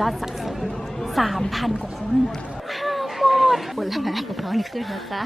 ยอดสะสม3,000 กว่าคนห้าหมดผลไม้ของเขานี่ขึ้นแล้วจ้า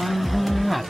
มาก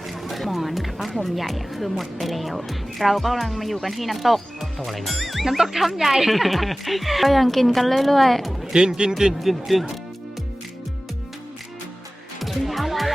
หมอนกับผ้าห่มใหญ่อะคือหมดไปแล้ว เราก็กำลังมาอยู่กันที่น้ำตกต้องอะไรนะ น้ำตกถ้ำใหญ่ ก็ยังกินกันเรื่อยกินกินกินกินกิน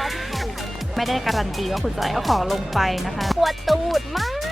ๆไม่ได้การันตีว่าคุณจอยเอาของลงไปนะคะ ปวดตูดมาก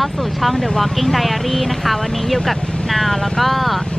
เข้าสู่ช่อง The Walking Diary นะคะ วันนี้อยู่กับนาวแล้วก็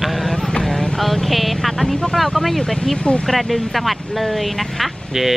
อาร์ตครับโอเคค่ะ ตอนนี้พวกเราก็มาอยู่กันที่ภูกระดึงจังหวัดเลยนะคะ เย่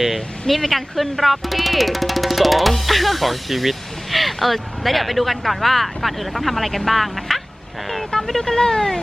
นี่เป็นการขึ้นรอบที่ สอง ของชีวิตเออแล้วเดี๋ยวไปดูกันก่อนว่าก่อนอื่นเราต้องทำอะไรกันบ้างนะคะอ่าโอเคตามไปดูกันเลย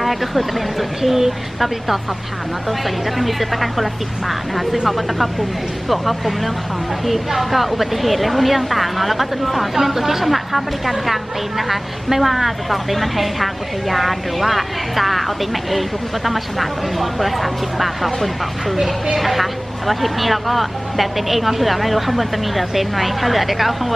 รกก็คือจะเป็นจุดที่เราไปติดต่อสอบถามเนาะตรงส่วนนี้ก็จะมีซื้อประกันคนละสิบบาทนะคะ ซึ่งเขาก็จะครอบคลุมส่วนครอบคลุมเรื่องของที่ก็อุบัติเหตุอะไรพวกนี้ต่างๆเนาะแล้วก็จุดที่สองจะเป็นจุดที่ชำระค่าบริการกลางเต็นท์นะคะ ไม่ว่าจะจองเต็นท์มาในทางอุทยาน หรือว่าจะเอาเต็นท์มาเองทุกคนก็ต้องมาชำระตรงนี้คนละ30บาทต่อคนต่อคืนนะคะแต่ว่าทริปนี้เราก็แบ่งเต็นท์เองมาเผื่อไม่รู้ข้างบนจะมีเหลือเต็นท์ไหมถ้าเหลือเดี๋ยวก็เอาข้างบ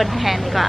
นแทนดีกว่า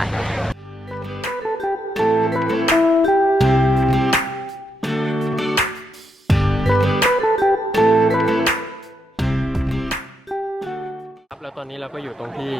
อนนี้เราก็อยู่ตรงที่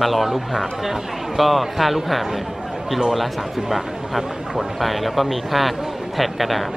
มารอลูกหาบนะครับ ก็ค่าลูกหาบเนี่ยกิโลละ 30 บาทนะครับขนไปแล้วก็มีค่าแท็กกระดาษ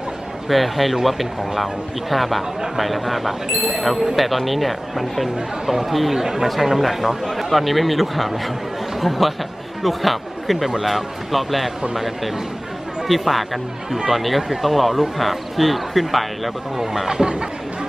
เพื่อให้รู้ว่าเป็นของเราอีก 5 บาทใบละ 5 บาท แล้วแต่ตอนนี้เนี่ยมันเป็นตรงที่มาชั่งน้ำหนักเนาะตอนนี้ไม่มีลูกหาบแล้วเพราะว่าลูกหาบขึ้นไปหมดแล้ว รอบแรกคนมากันเต็ม ที่ฝากกันอยู่ตอนนี้ก็คือต้องรอลูกหาบที่ขึ้นไปแล้วก็ต้องลงมา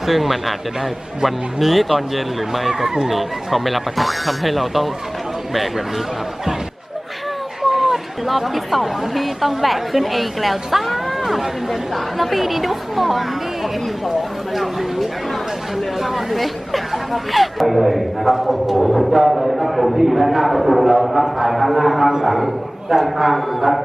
ซึ่งมันอาจจะได้วันนี้ตอนเย็นหรือไม่ก็พรุ่งนี้เขาไม่รับประกันทำให้เราต้องแบกแบบนี้ครับ รอบที่สองที่ต้องแบกขึ้นเองอีกแล้วจ้า แล้วปีนี้ดูของดิเว้ยไปเลยนะครับโอ้โหสุดยอดเลยครับผมที่อยู่ด้านหน้าประตูเราครับถ่ายข้างหน้าข้างหลังด้านข้างนะครับ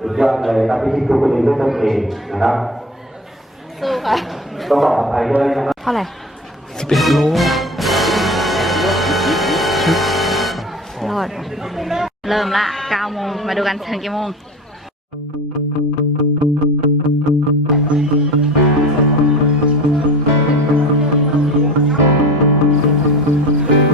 สุดยอดเลยครับพี่ที่ทุกคนนี้ด้วยตัวเองนะครับ สู้ค่ะ ต้องขออภัยด้วยนะครับเท่าไหร่11โลรอดเริ่มละ9โมงมาดูกันถึงกี่โมง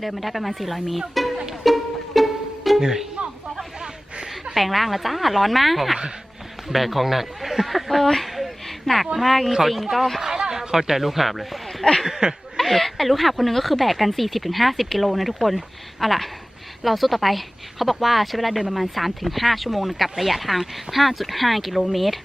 เดินมาได้ประมาณ 400 เมตร เหนื่อย แปลงร่างแล้วจ้า ร้อนมากเพราะว่า แบกของหนัก โอ้ยหนักมากจริงๆก็เข้าใจลูกหาบเลย แต่ลูกหาบคนหนึ่งก็คือแบกกัน 40-50 กิโลนะทุกคน เอาล่ะ เราสู้ต่อไป เขาบอกว่าใช้เวลาเดินประมาณ 3-5 ชั่วโมงกับระยะทาง 5.5 กิโลเมตร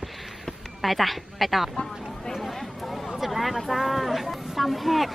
ไปจ้ะ ไปต่อ จุดแรกแล้วจ้าซ้ำแหก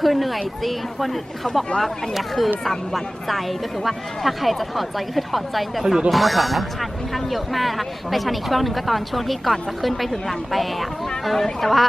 คือเหนื่อยจริงคนเขาบอกว่าอันเนี้ยคือซ้ำวัดใจก็คือว่าถ้าใครจะถอดใจก็คือถอดใจแต่เขาอยู่ตรงหน้าผาชันค่อนข้างเยอะมากนะคะไปชันอีกช่วงหนึ่งก็ตอนช่วงที่ก่อนจะขึ้นไปถึงหลังแปรอะเออแต่ว่า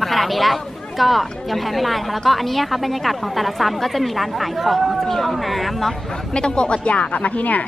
มาขนาดนี้แล้วก็ยอมแพ้ไม่ได้นะคะแล้วก็อันนี้นะคะบรรยากาศของแต่ละซัมก็จะมีร้านขายของจะมีห้องน้ำเนาะไม่ต้องกลัวอดอยากอะมาที่เนี่ย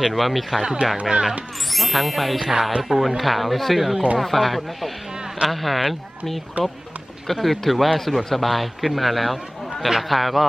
เห็นว่ามีขายทุกอย่างเลยนะ ทั้งไฟฉายปูนขาวเสื้อของฝาก อาหารมีครบก็คือถือว่าสะดวกสบายขึ้นมาแล้ว แต่ราคาก็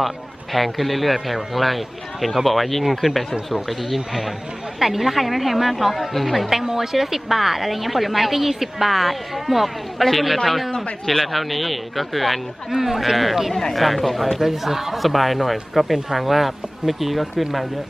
แพงขึ้นเรื่อยๆ แพงกว่าข้างล่างอีกเห็นเขาบอกว่ายิ่งขึ้นไปสูงๆก็จะยิ่งแพง แต่นี้ราคายังไม่แพงมากเนาะอืม เหมือนแตงโมชิ้นละสิบบาท อะไรเงี้ยผลไม้ก็ยี่สิบบาท หมวกอะไรพวชิ้กนนี้ละร้อยเท่าหนึงชิ้นละเท่านี้ก็คืออัน อืมชิ้นหมูกินซ้ำต่อไปก็จะสบายหน่อย ก็เป็นทางลาบเมื่อกี้ก็ขึ้นมาเยอะ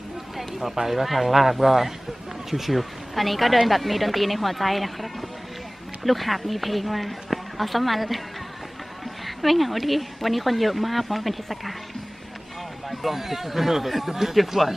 ต่อไปว่าทางลาบก็ชิวตอนนี้ก็เดินแบบมีดนตรีในหัวใจนะครับ ลูกหาบมีเพลงมาเอาสมันไม่เหงาดิวันนี้คนเยอะมากเพราะมันเป็นเทศกาล กล้องติด The biggest one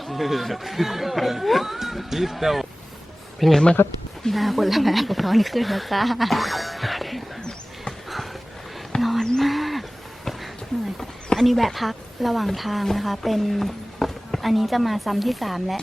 นี่เดาๆ เป็นไงบ้างครับ หน้าคนละแม่ของเขานี่ขึ้นแล้วจ้า ร้อนมาก เหนื่อย อันนี้แวะพักระหว่างทางนะคะ เป็น อันนี้จะมาซ้ำที่สามและ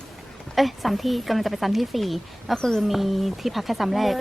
เอ้ยซ้ำที่กำลังจะไปซ้ำที่สี่ก็คือมีที่พักแค่ซ้ำแรก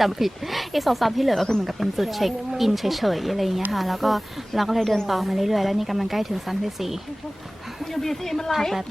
จำผิด อีกสองซ้ำที่เหลือก็คือเหมือนกับเป็นจุดเช็คอินเฉยๆอะไรอย่างเงี้ยค่ะ แล้วก็เราก็เลยเดินต่อมาเรื่อยๆ แล้วนี่กำลังใกล้ถึงซ้ำที่สี่พักแป๊บ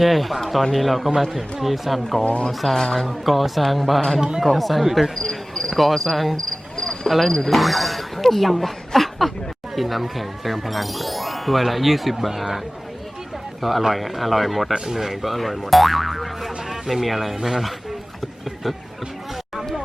เย้ตอนนี้เราก็มาถึงที่ซ้ำก่อสร้างก่อสร้างบ้านก่อสร้างตึก ก่อสร้างอะไรหนูดูอีหยังวะกินน้ำแข็งเติมพลังถ้วยละ20บาท ก็อร่อยอะอร่อยหมดอะเหนื่อยก็อร่อยหมด ไม่มีอะไรไม่อร่อย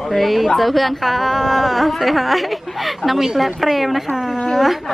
เฮ้ยเจอเพื่อนค่ะเซฮายน้องมิกและเปรมนะคะ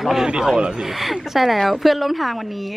มีวิดีโอเหรอพี่ ใช่แล้วเพื่อนร่วมทางวันนี้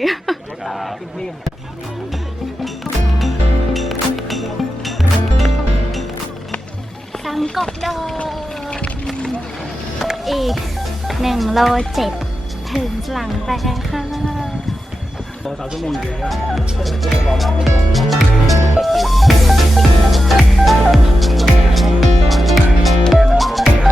สังกบโดนอีกหนึ่งโลเจ็ดถึงหลังแปรค่ะ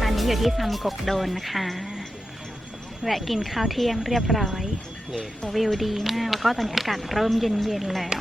ตอนนี้อยู่ที่ซัมกกโดนนะคะ แวะกินข้าวเที่ยงเรียบร้อยนี่โอ้วิวดีมาก แล้วก็ตอนนี้อากาศเริ่มเย็นๆแล้ว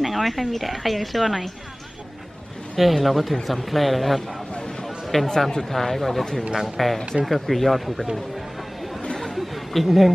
หนังไม่ค่อยมีแดดใครยังชั่วหน่อยเย้เราก็ถึงซ้ำแคร่แล้วนะครับ เป็นซ้ำสุดท้ายก่อนจะถึงหลังแปร ซึ่งก็คือยอดภูกระดึงอีกหนึ่ง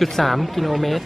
จุดสามกิโลเมตร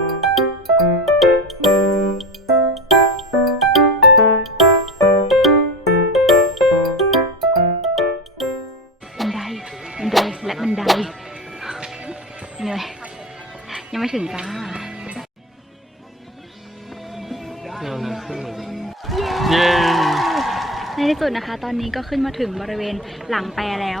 ที่สุดนะคะ ตอนนี้ก็ขึ้นมาถึงบริเวณหลังแปรแล้ว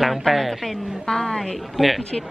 หลังแปรตรงนั้นจะเป็นป้ายเนี่ผู้ยพิชิต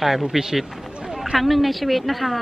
ปลายผู้พิชิต ครั้งหนึ่งในชีวิตนะคะ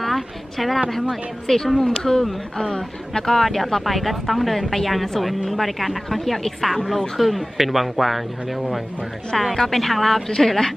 ใช้เวลาไปทั้งหมด 4 ชั่วโมงครึ่งเออแล้วก็เดี๋ยวต่อไปก็จะต้องเดินไปยังศูนย์บริการนักท่องเที่ยวอีก 3 โลครึ่ง เป็นวังกวางที่เขาเรียกว่าวังกวาง ใช่ ก็เป็นทางลาบเฉยๆแล้ว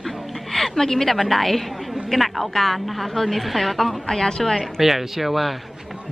เมื่อกี้มีแต่บันไดก็หนักเอาการนะคะคืนนี้สงสัยว่าต้องเอายาช่วย ไม่อยากจะเชื่อว่า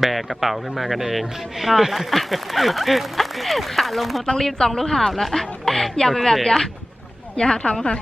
แบกกระเป๋าขึ้นมากันเอง รอดละ ขาลงคงต้องรีบจองลูกหาบแล้วเอออย่าไปแบบโอเคอย่าอย่าหาทำค่ะ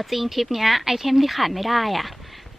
เอาจริงทริปเนี้ยไอเทมที่ขาดไม่ได้อะ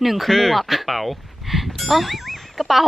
หนึ่งคืคืออหมวกกระเป๋าโอ้กระเป๋า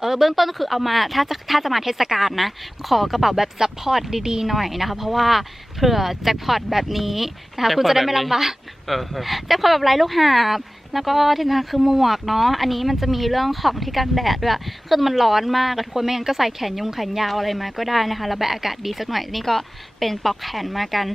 เออเบื้องต้นคือเอามาถ้าจะถ้าจะมาเทศกาลนะ ขอกระเป๋าแบบซัพพอร์ตดีๆหน่อยนะคะ เพราะว่าเผื่อแจ็คพอตแบบนี้นะคะคุณจะได้ไม่ลำบากเออฮะแจ็คพอตแบบไร้ลูกหาบ แล้วก็ที่สำคัญคือหมวกเนาะอันนี้มันจะมีเรื่องของที่กันแดดด้วยคือมันร้อนมากอะทุกคนไม่งั้นก็ใส่แขนยงแขนยาวอะไรมาก็ได้นะคะระบายอากาศดีสักหน่อยนี่ก็เป็นปลอกแขนมากัน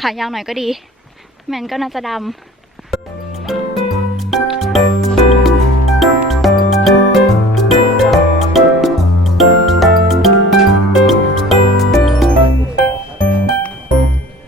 ขายาวหน่อยก็ดี แมงั้นก็น่าจะดำ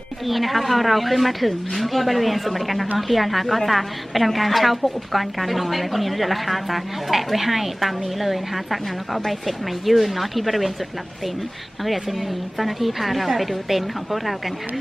เมื่อกี้นะคะพอเราขึ้นมาถึงที่บริเวณศูนย์บริการนักท่องเที่ยวนะคะ ก็จะไปทำการเช่าพวกอุปกรณ์การนอนอะไรพวกนี้แล้วเดี๋ยวราคาจะแปะไว้ให้ตามนี้เลยนะคะ จากนั้นเราก็เอาใบเสร็จมายื่นเนาะที่บริเวณจุดรับเต็นท์แล้วก็เดี๋ยวจะมีเจ้าหน้าที่พาเราไปดูเต็นท์ของพวกเรากันค่ะ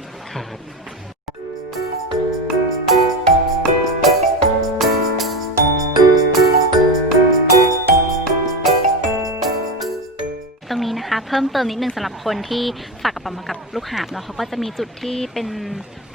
ติมนิดนึงสำหรับคนที่ฝากกระเป๋ามากับลูกหาบเนาะเขาก็จะมีจุดที่เป็น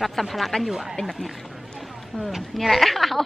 รับสัมภาระกันอยู่อะเป็นแบบเนี้ยเออนี่แหละเอา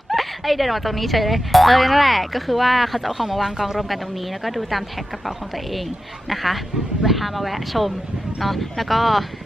ไอยเดินออกตรงนี้เฉยเลยเออนั่นแหละก็คือว่าเขาจะเอาของมาวางกองรวมกันตรงนี้ แล้วก็ดูตามแท็กกระเป๋าของตัวเองนะคะเวลามาแวะชมเนาะแล้วก็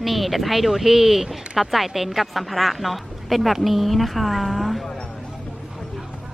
นี่เดี๋ยวจะให้ดูที่รับจ่ายเต็นท์กับสัมภาระเนาะเป็นแบบนี้นะคะ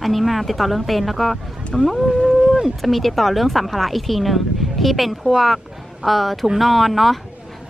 อันนี้มาติดต่อเรื่องเต็นท์แล้วก็ตรงนู้นจะมีติดต่อเรื่องสัมภาระอีกทีหนึ่งที่เป็นพวก ถุงนอนเนาะ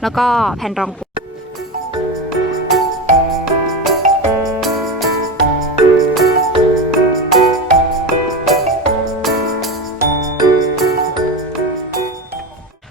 แล้วก็แผ่นรองปู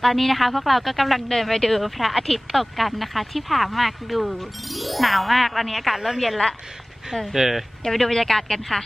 ตอนนี้นะคะพวกเราก็กำลังเดินไปดูพระอาทิตย์ตกกันนะคะ ที่ผามากดูหนาวมากตอนนี้อากาศเริ่มเย็นละเดี๋ยวไปดูบรรยากาศกันค่ะ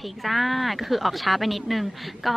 พีกจ้า ก็คือออกช้าไปนิดนึง ก็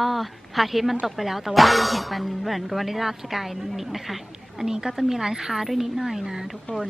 พระอาทิตย์มันตกไปแล้ว แต่ว่ายังเห็นมันเหมือนกับวันนี้ราบสกายนิดนะคะ อันนี้ก็จะมีร้านค้าด้วยนิดหน่อยนะทุกคน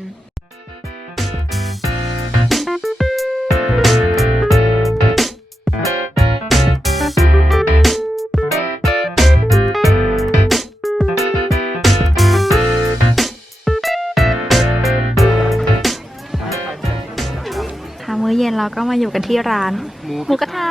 เย็นเราก็มาอยู่กันที่ร้านหมูหมูกระทะ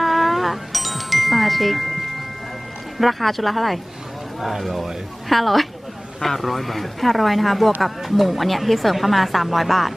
สมาชิก ราคาชุดละเท่าไหร่ห้าร้อยห้าร้อยห้าร้อยบาทห้าร้อยนะคะ บวกกับหมูอันเนี้ยที่เสริมเข้ามาสามร้อยบาท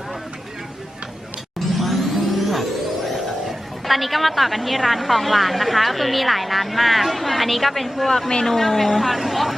อนนี้ก็มาต่อกันที่ร้านของหวานนะคะ ก็คือมีหลายร้านมาก อันนี้ก็เป็นพวกเมนู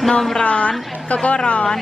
นมร้อนโกโก้ร้อน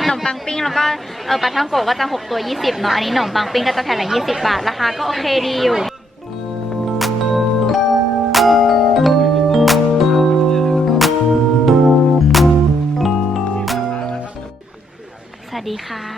ขนมปังปิ้งแล้วก็เออปลาท่องโกะก็จะ 6 ตัว 20 เนาะ อันนี้ขนมปังปิ้งก็จะแผ่นละ 20 บาท ราคาก็โอเคดีอยู่สวัสดีค่ะ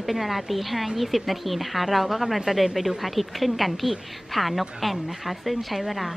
นี้เป็นเวลาตีห้ายี่สิบนาทีนะคะ เราก็กำลังจะเดินไปดูพระอาทิตย์ขึ้นกันที่ผานกแอ่นนะคะ ซึ่งใช้เวลา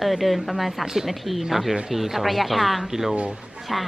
เออเดินประมาณ 30 นาทีสามเนาะสิบนาทีกับสองระยะสองทางกิโลใช่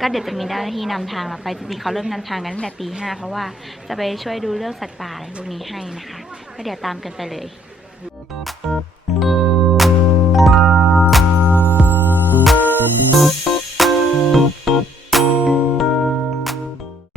ก็เดี๋ยวจะมีเจ้าหน้าที่นำทางเราไปจริงๆเขาเริ่มนำทางกันตั้งแต่ตีห้าเพราะว่าจะไปช่วยดูเรื่องสัตว์ป่าอะไรพวกนี้ให้นะคะ ก็เดี๋ยวตามกันไปเลย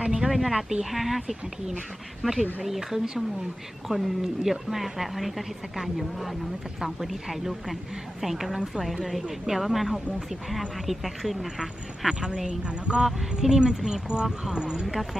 อันนี้ก็เป็นเวลาตีห้าห้าสิบนาทีนะคะ มาถึงพอดีครึ่งชั่วโมง คนเยอะมากแล้ว เพราะนี่ก็เทศกาลอย่างว่าเนาะมาจับจองพื้นที่ถ่ายรูปกัน แสงกำลังสวยเลย เดี๋ยวประมาณ6กโมงสิพระอาทิตย์จะขึ้นนะคะ หาทำเลงก่อน แล้วก็ที่นี่มันจะมีพวกของกาแฟ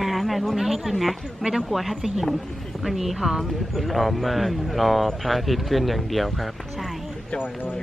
น้ำอะไรพวกนี้ให้กินนะ ไม่ต้องกลัวถ้าจะหิว วันนี้พร้อม พร้อมมากอืมรอพระอาทิตย์ขึ้นอย่างเดียวครับ ใช่ จอยเลย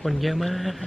คนเยอะมาก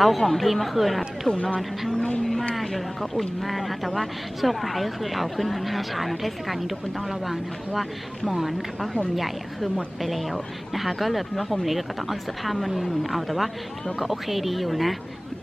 เล่าของที่เมื่อคืนนะถุงนอนค่อนข้างนุ่มมากเลยแล้วก็อุ่นมากนะคะแต่ว่าโชคร้ายก็คือเราขึ้นค่อนข้างช้าเนะเทศกาลนี้ทุกคนต้องระวังนะคะเพราะว่าหมอนกับผ้าห่มใหญ่คือหมดไปแล้วนะคะ ก็เหลือเพียงผ้าห่มเล็กก็ต้องเอาเสื้อผ้ามันหนุนเอาแต่ว่าถือว่าก็โอเคดีอยู่นะ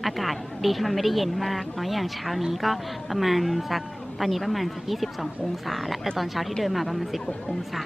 อากาศดีที่มันไม่ได้เย็นมากเนาะอย่างเช้านี้ก็ประมาณสักตอนนี้ประมาณสัก 22 องศาแล้วแต่ตอนเช้าที่เดินมาประมาณ 16 องศา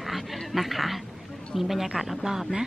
นะคะนี่บรรยากาศรอบๆนะ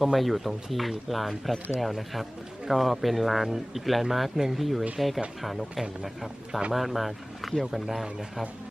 ก็มาอยู่ตรงที่ลานพระแก้วนะครับ ก็เป็นลานอีกแลนด์มาร์กหนึ่งที่อยู่ใกล้ๆกับผานกแอ่นนะครับ สามารถมาเที่ยวกันได้นะครับ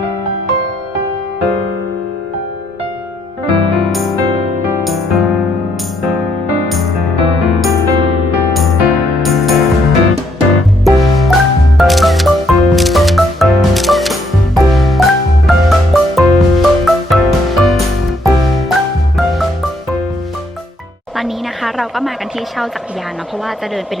ว่าจะเดินเป็น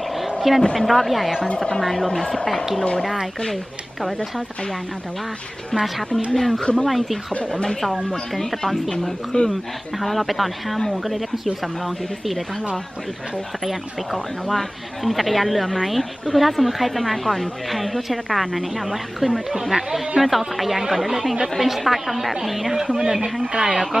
ที่มันจะเป็นรอบใหญ่อะมันจะประมาณรวมแล้ว 18 กิโลได้ก็เลยกะว่าจะเช่าจักรยานเอาแต่ว่ามาช้าไปนิดนึงคือเมื่อวานจริงๆเขาบอกว่ามันจองหมดกันตั้งแต่ตอน4โมงครึ่งนะคะแล้วเราไปตอน5โมงก็เลยได้เป็นคิวสำรองคิวที่ 4 เลยต้องรอคนอื่นโทรจักรยานออกไปก่อนนะว่าจะมีจักรยานเหลือไหมก็คือถ้าสมมติใครจะมาก่อนภายในช่วงเทศกาลนะแนะนำว่าถ้าขึ้นมาถึงอะให้มาจองจักรยานก่อนได้เลยไม่งั้นก็จะเป็นสตาร์ทำแบบนี้นะคะคือมันเดินค่อนข้างไกลแล้วก็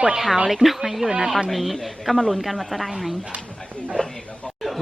ปวดเท้าเล็กน้อยอยู่นะตอนนี้ก็มาลุ้นกันว่าจะได้ไหม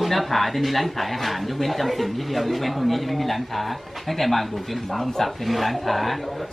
ทุกหน้าผาจะมีร้านขายอาหารยกเว้นจำสินที่เดียวยกเว้นตรงนี้จะไม่มีร้านค้าตั้งแต่บาดูจนถึงลมสักจะมีร้านค้า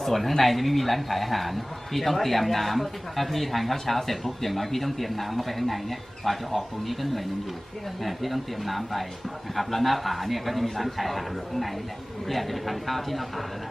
ส่วนข้างในจะไม่มีร้านขายอาหาร พี่ต้องเตรียมน้ำถ้าพี่ทานข้าวเช้าเสร็จปุ๊บอย่างน้อยพี่ต้องเตรียมน้ำเข้าไปข้างในเนี่ยกว่าจะออกตรงนี้ก็เหนื่อยมันอยู่เนี่ยพี่ต้องเตรียมน้ำไปนะครับแล้วหน้าผาเนี่ยก็จะมีร้านขายอาหารอยู่ข้างในนี่แหละพี่อาจจะไปทานข้าวที่หน้าผานะ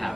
ครับ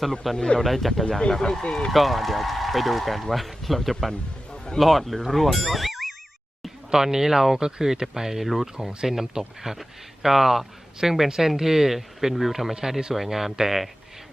สรุปตอนนี้เราได้จักรยานแล้วครับ ก็เดี๋ยวไปดูกันว่าเราจะปั่นรอดหรือร่วง ตอนนี้เราก็คือจะไปรูทของเส้นน้ำตกนะครับ ก็ซึ่งเป็นเส้นที่เป็นวิวธรรมชาติที่สวยงาม แต่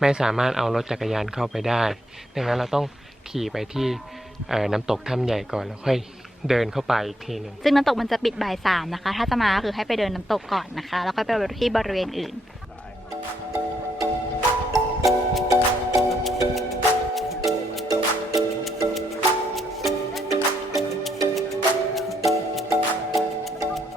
ไม่สามารถเอารถจักรยานเข้าไปได้ ดังนั้นเราต้องขี่ไปที่น้ำตกถ้ำใหญ่ก่อนแล้วค่อยเดินเข้าไปอีกทีหนึ่งซึ่งน้ำตกมันจะปิดบ่ายสามนะคะ ถ้าจะมาก็คือให้ไปเดินน้ำตกก่อนนะคะ แล้วก็ไปที่บริเวณอื่น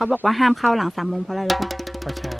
เขาบอกว่าห้ามเข้าหลังสามโมงเพราะอะไรรู้ปะเพราะช้า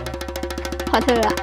เพราะเธออะ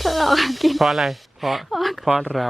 เธอหลอกกิน เพราะอะไร เพราะ เพราะเรา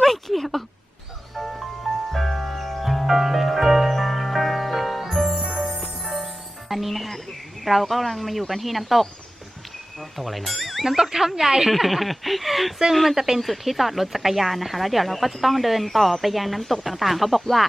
ไม่เกี่ยว อันนี้นะคะเราก็กำลังมาอยู่กันที่น้ำตก ตกอะไรนะ น้ำตกถ้ำใหญ่ ซึ่งมันจะเป็นจุดที่จอดรถจักรยานนะคะ แล้วเดี๋ยวเราก็จะต้องเดินต่อไปยังน้ำตกต่างๆ เขาบอกว่า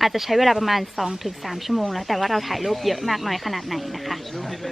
อาจจะใช้เวลาประมาณ 2-3 ชั่วโมงแล้ว แต่ว่าเราถ่ายรูปเยอะมากน้อยขนาดไหนนะคะ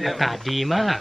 อากาศดีมาก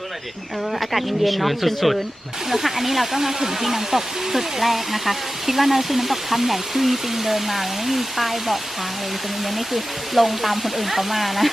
เออ อากาศเย็นๆเนาะชื้นสุดๆชื้นๆแล้วค่ะ อันนี้เราก็มาถึงที่น้ำตกจุดแรกนะคะ คิดว่าน่าจะคือน้ำตกถ้ำใหญ่คือจริงๆเดินมาแล้วไม่มีป้ายบอกทางเลยตรงนี้นี่คือลงตามคนอื่นเขามานะ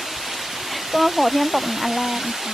ก็มาโผล่ที่น้ำตกนี้อันแรกนะคะ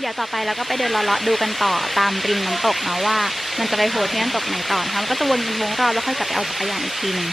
เดี๋ยวต่อไปเราก็ไปเดินเลาะๆดูกันต่อตามริมน้ำตกเนาะว่า มันจะไปโผล่ที่น้ำตกไหนต่อนะคะมันก็จะวนเป็นวงรอบแล้วค่อยกลับไปเอาจักรยานอีกทีหนึ่ง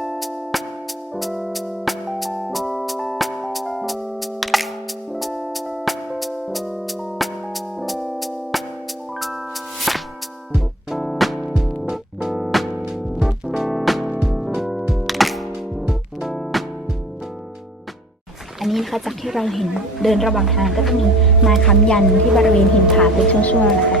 ที่เราเห็นเดินระหว่างทางก็จะมีไม้ค้ำยันที่บริเวณหินผาเป็นช่วงๆนะคะ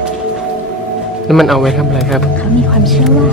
แล้วมันเอาไว้ทำอะไรครับ เขามีความเชื่อว่า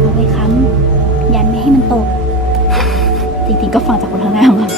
เอาไว้ค้ำยันไม่ให้มันตก จริงๆก็ฟังจากคนข้างหน้ามา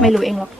ไม่รู้เองหรอก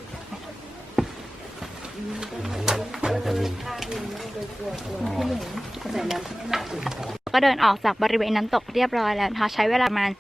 ก็เดินออกจากบริเวณน้ำตกเรียบร้อยแล้วนะคะใช้เวลาประมาณ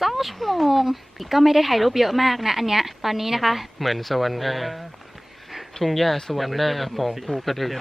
สองชั่วโมงก็ไม่ได้ถ่ายรูปเยอะมากนะ อันเนี้ยตอนนี้นะคะ เหมือนสวรรค์หน้าทุ่งหญ้าสวรรค์หน้าของภูกระดึง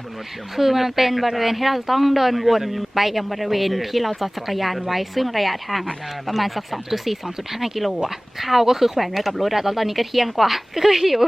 คือมันเป็นบริเวณที่เราจะต้องเดินวนไปยังบริเวณที่เราจอดจักรยานไว้ ซึ่งระยะทางอะประมาณสัก 2.4 2.5 กิโลอะข้าวก็คือแขวนไว้กับรถอะแล้วตอนนี้ก็เที่ยงกว่า ก็คือหิว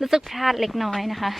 รู้สึกพลาดเล็กน้อยนะคะ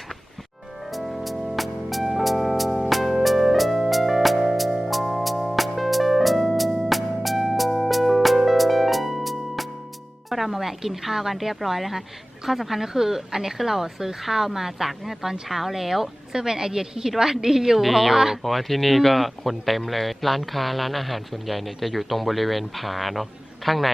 เรามาแวะกินข้าวกันเรียบร้อยแล้วค่ะข้อสำคัญก็คือ อันนี้คือเราซื้อข้าวมาจากตั้งแต่ตอนเช้าแล้ว ซึ่งเป็นไอเดียที่คิดว่าดีอยู่ ดีเพราะอยู่ว่า เพราะว่าที่นี่ก็คนเต็มเลย ร้านค้าร้านอาหารส่วนใหญ่เนี่ยจะอยู่ตรงบริเวณผาเนาะ ข้างใน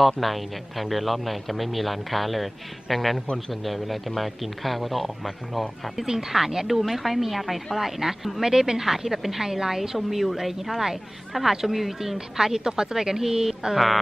รอบในเนี่ยทางเดินรอบในจะไม่มีร้านค้าเลย ดังนั้นคนส่วนใหญ่เวลาจะมากินข้าวก็ต้องออกมาข้างนอกครับ จริงๆฐานเนี้ยดูไม่ค่อยมีอะไรเท่าไหร่นะ ไม่ได้เป็นฐานที่แบบเป็นไฮไลท์ชมวิวอะไรอย่างนี้เท่าไหร่ ถ้าผาชมวิวจริงๆพระอาทิตย์ตกเขาจะไปกันที่เออผา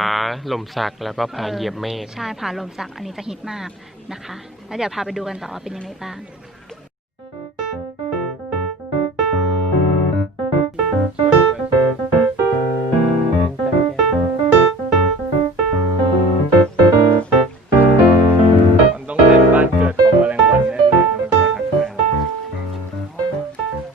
ลมสักแล้วก็ผาเออเหยียบเมฆใช่ผาลมสักอันนี้จะฮิตมากนะคะ แล้วเดี๋ยวพาไปดูกันต่อว่าเป็นยังไงบ้าง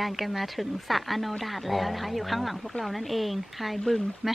ยานกันมาถึงสระอโนดาตแล้วนะคะ อยู่ข้างหลังพวกเรานั่นเองคายบึงไหม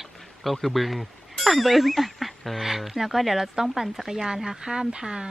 ก็คือบึงอะบึงอ่าแล้วก็เดี๋ยวเราจะต้องปั่นจักรยานนะคะข้ามทาง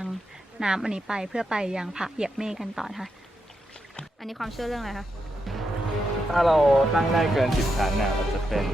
น้ำอันนี้ไปเพื่อไปยังผาเหยียบเมฆกันต่อนะคะอันนี้ความเชื่อเรื่องอะไรคะถ้าเราตั้งได้เกินสิบชั้นน่ะเราจะเป็น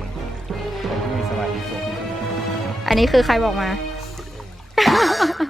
คนที่มีสมาธิสูงที่สุดอันนี้คือใครบอกมาต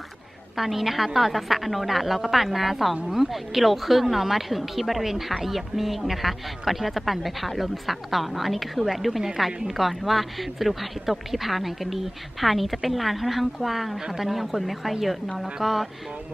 อนนี้นะคะ ต่อจากสระอโนดาตเราก็ปั่นมา 2 กิโลครึ่งเนาะมาถึงที่บริเวณผาเหยียบเมฆนะคะ ก่อนที่เราจะปั่นไปผาลมสักต่อเนาะอันนี้ก็คือแวะดูบรรยากาศกันก่อนว่าจะดูผาที่ตกที่ผาไหนกันดีผานี้จะเป็นลานค่อนข้างกว้างนะคะ ตอนนี้ยังคนไม่ค่อยเยอะเนาะแล้วก็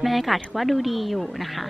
บรรยากาศถือว่าดูดีอยู่นะคะ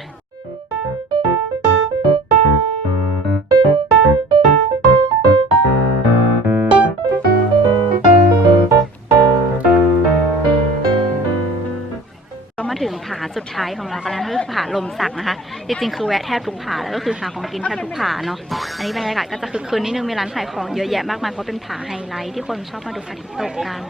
สุดท้ายของเรากันแล้วก็คือผาลมสักนะคะ จริงๆคือแวะแทบทุกผาแล้วก็คือหาของกินแทบทุกผาเนาะ อันนี้บรรยากาศก็จะคือคืนนิดนึงมีร้านขายของเยอะแยะมากมายเพราะเป็นผาไฮไลท์ที่คนชอบมาดูพระอาทิตย์ตกกัน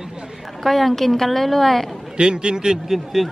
ก็ยังกินกันเรื่อยกินกินกินกินกิน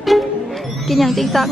ๆกินอย่างจริงจัง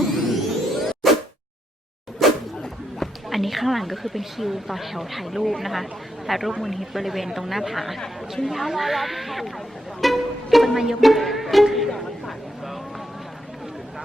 อันนี้ข้างหลังก็คือเป็นคิวต่อแถวถ่ายรูปนะคะถ่ายรูปมูลฮิตบริเวณตรงหน้าผาคิวยาวมากคนมาเยอะมาก ส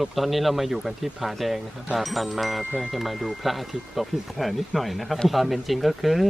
รุปตอนนี้เรามาอยู่กันที่ผาแดงนะครับจะปั่นมาเพื่อจะมาดูพระอาทิตย์ตกผิดแผนนิดหน่อยนะครับแต่ความเป็นจริงก็คือ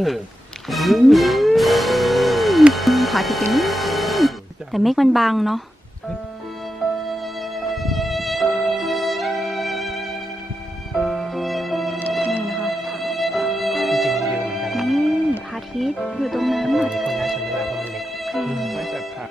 ผาที่จริงแต่เมฆมันบางเนาะ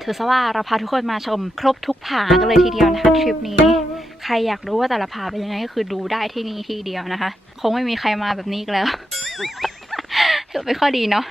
ถือซะว่าเราพาทุกคนมาชมครบทุกผากันเลยทีเดียวนะคะทริปนี้ ใครอยากรู้ว่าแต่ละผาเป็นยังไงก็คือดูได้ที่นี่ที่เดียวนะคะ คงไม่มีใครมาแบบนี้อีกแล้วถือเป็นข้อดีเนาะ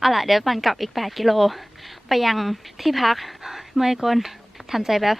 เอาล่ะเดี๋ยวปั่นกลับอีก 8 กิโล ไปยังที่พักเมื่อยกลทำใจแบบ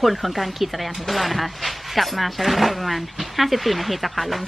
ผลของการขี่จักรยานของพวกเรานะคะ กลับมาใช้เวลาประมาณ 54 นาทีจากผาลง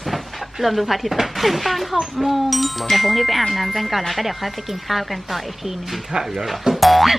รวมดูพระอาทิตย์ตกถึงตอน 6 โมง เดี๋ยวคงรีบไปอาบน้ำกันก่อนแล้วก็เดี๋ยวค่อยไปกินข้าวกันต่ออีกทีหนึง กินข้าวอีกแล้วเหรอ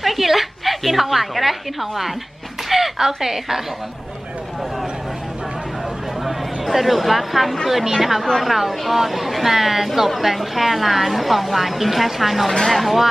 ไม่กินละ กินของหวานก็ได้ กินของหวาน โอเคค่ะ สรุปว่าค่ำคืนนี้นะคะ พวกเราก็มาจบกันแค่ร้านของหวานกินแค่ชานมนี่แหละเพราะว่า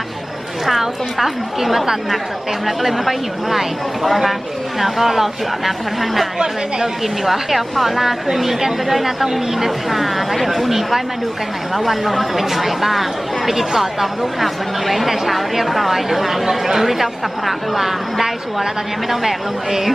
ข้าวส้มตำกินมาจัดหนักจัดเต็มแล้วก็เลยไม่ค่อยหิวเท่าไหร่นะคะ แล้วก็รอคิวอาบน้ำไปค่อนข้างนานก็เลยเลิกกินดีกว่า เดี๋ยวขอลาคืนนี้กันไปด้วยนะตรงนี้นะคะ แล้วเดี๋ยวพรุ่งนี้ก้อยมาดูกันหน่อยว่าวันลงจะเป็นยังไงบ้าง ไปติดต่อจองลูกหาบวันนี้ไว้ตั้งแต่เช้าเรียบร้อยนะคะรู้ที่จะสัมภาระไปวางได้ชัวร์แล้วตอนนี้ไม่ต้องแบกลงเอง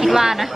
คิดว่านะ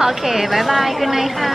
โอเคบายบายกันเลยค่ะ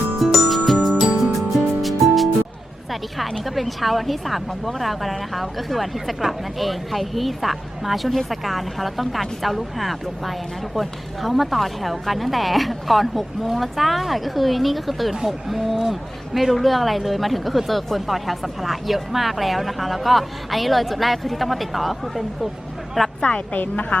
3 ของพวกเรากันแล้วนะคะ ก็คือวันที่จะกลับนั่นเอง ใครที่จะมาช่วงเทศกาลนะคะ แล้วต้องการที่จะเอาลูกหาบลงไปนะทุกคนเขามาต่อแถวกันตั้งแต่ก่อน 6 โมงแล้วจ้า ก็คือนี่ก็คือตื่น 6 โมง ไม่รู้เรื่องอะไรเลย มาถึงก็คือเจอคนต่อแถวสัมภาระเยอะมากแล้วนะคะ แล้วก็อันนี้เลยจุดแรกคือที่ต้องมาติดต่อก็คือเป็นจุดรับจ่ายเต็นท์นะคะ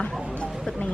จุดนี้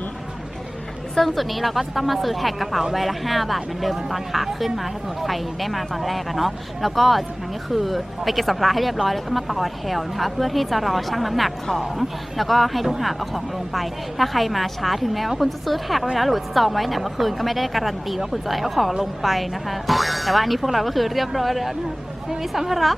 ซึ่งจุดนี้เราก็จะต้องมาซื้อแท็กกระเป๋าใบละ 5 บาทเหมือนเดิมเหมือนตอนขาขึ้นมาถ้าสมมติใครได้มาตอนแรกอะเนาะแล้วก็จากนั้นก็คือไปเก็บสัมภาระให้เรียบร้อยแล้วก็มาต่อแถวนะคะเพื่อที่จะรอชั่งน้ำหนักของ แล้วก็ให้ลูกหาบเอาของลงไป ถ้าใครมาช้าถึงแม้ว่าคุณจะซื้อแท็กไว้แล้วหรือจะจองไว้แต่เมื่อคืนก็ไม่ได้การันตีว่าคุณจะได้เอาของลงไปนะคะ แต่ว่าอันนี้พวกเราก็คือเรียบร้อยแล้วนะคะไม่มีสัมภาระ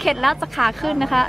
เข็ดแล้วจะขาขึ้นนะคะ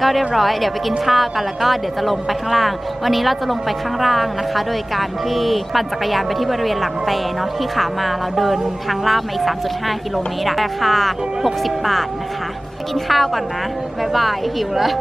ก็เรียบร้อยเดี๋ยวไปกินข้าวกันแล้วก็เดี๋ยวจะลงไปข้างล่าง วันนี้เราจะลงไปข้างล่างนะคะ โดยการที่ปั่นจักรยานไปที่บริเวณหลังแปรเนาะที่ขามาเราเดินทางลาบมาอีก 3.5 กิโลเมตรอะราคา 60 บาทนะคะไปกินข้าวก่อนนะบ๊ายบายหิวแล้ว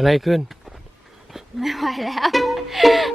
อะไรขึ้น ไม่ไหวแล้ว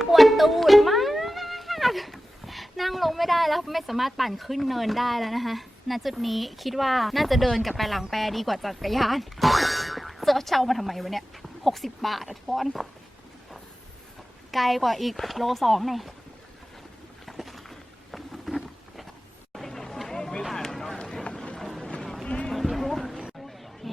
ปวดตูดมาก นั่งลงไม่ได้แล้วไม่สามารถปั่นขึ้นเนินได้แล้วนะคะณจุดนี้คิดว่าน่าจะเดินกลับไปหลังแปรดีกว่าจักรยานจะเอเช่ามาทำไมวะเนี่ยหกสิบบาทอะทุกคนไกลกว่าอีกโลสองเนี่ย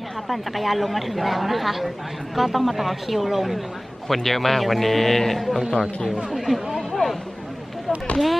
นี่นะคะ ปั่นจักรยานลงมาถึงแล้วนะคะ ก็ต้องมาต่อคิวลง คนเยอะมากวันนี้ต้องต่อคิว เย้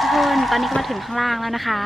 ทุกคนตอนนี้ก็มาถึงข้างล่างแล้วนะคะ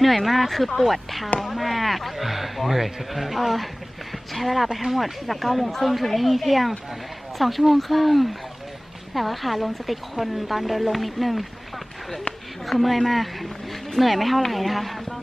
เหนื่อยมากคือปวดเท้ามากเหนื่อยครับเออใช้เวลาไปทั้งหมดจากเก้าโมงครึ่งถึงนี่เที่ยงสองชั่วโมงครึ่งแต่ว่าขาลงจะติดคนตอนเดินลงนิดนึงคือเมื่อยมาก เหนื่อยไม่เท่าไหร่นะคะเ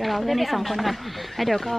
ดี๋ยวเราเล่นในสองคนก่อนแล้วเดี๋ยวก็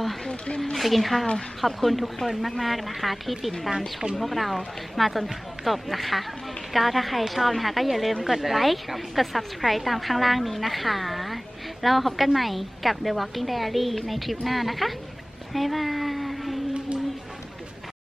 ไปกินข้าว ขอบคุณทุกคนมากๆนะคะ ที่ติดตามชมพวกเรามาจนจบนะคะ ก็ถ้าใครชอบนะคะ ก็อย่าลืมกดไลค์กด subscribe ตามข้างล่างนี้นะคะ แล้วมาพบกันใหม่กับ The Walking Diary ในทริปหน้านะคะบ๊ายบาย